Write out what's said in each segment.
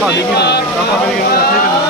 ਆਪਾਂ ਦੇਖੀ ਆਪਾਂ ਮੇਰੇ ਕੋਲ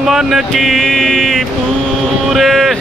ਮਨ ਕੀ ਪੂਰੇ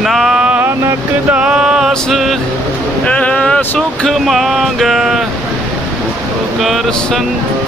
ਨਾਨਕ ਦਾਸ ਇਹ ਸੁਖ ਮੰਗੈ ਕਰ ਸੰਤ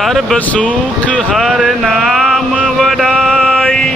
ਸਰਬ ਸੁਖ ਹਰ ਨਾਮ ਵਡਾਈ,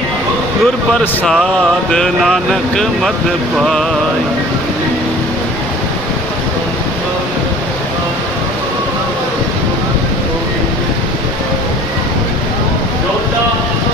ਗੁਰ ਪ੍ਰਸਾਦ ਨਾਨਕ ਮਦ ਪਾਈ।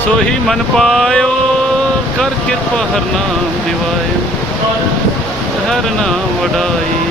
ਸੋਹੀ ਮਨ ਪਾਇਓ, ਕਰ ਕਿਰਪਾ ਹਰ ਨਾਮ ਦਿਵਾਇਓ, ਹਰ ਨਾਮ ਵਡਾਈ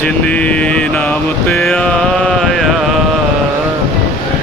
ਜਿਨੇ ਨਾਮ ਤੇ ਆਇਆ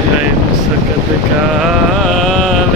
ਗਏ ਸਕਤ ਕਾਲ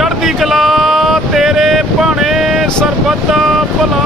ਚੜ੍ਹਦੀ ਕਲਾ ਤੇਰੇ ਭਾਣੇ ਸਰਬੱਤ ਦਾ ਭਲਾ।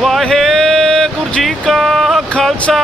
ਵਾਹਿਗੁਰੂ ਜੀ ਕਾ ਖਾਲਸਾ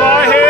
ਵਾਹਿਗੁਰੂ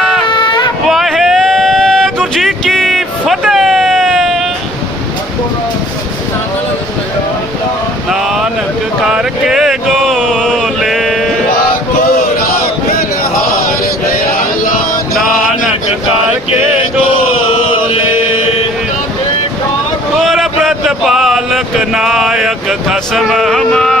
ਪ੍ਰਤਪਾਲਕ ਨਾਇਕ ਖਸਮ ਹਮਾਰੇ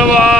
Come on.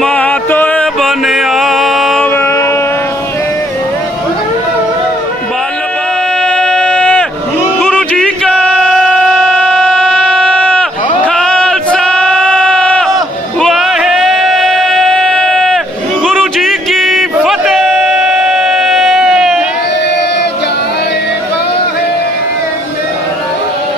মা তো বনে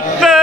not fair.